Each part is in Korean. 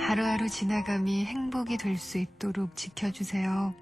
하루하루 지나감이 행복이 될 수 있도록 지켜주세요.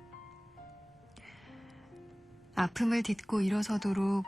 아픔을 딛고 일어서도록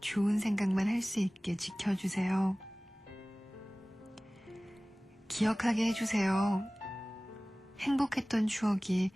좋은 생각만 할 수 있게 지켜주세요. 기억하게 해주세요. 행복했던 추억이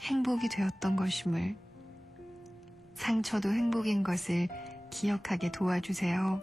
행복이 되었던 것임을, 상처도 행복인 것을 기억하게 도와주세요.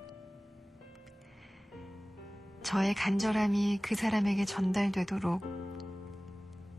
저의 간절함이 그 사람에게 전달되도록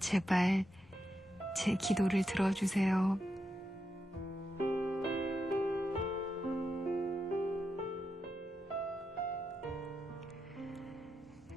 제발 제 기도를 들어주세요.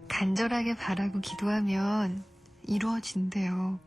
간절하게 바라고 기도하면 이루어진대요.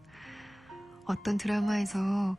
어떤 드라마에서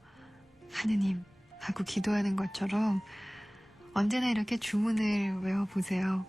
하느님 하고 기도하는 것처럼 언제나 이렇게 주문을 외워보세요.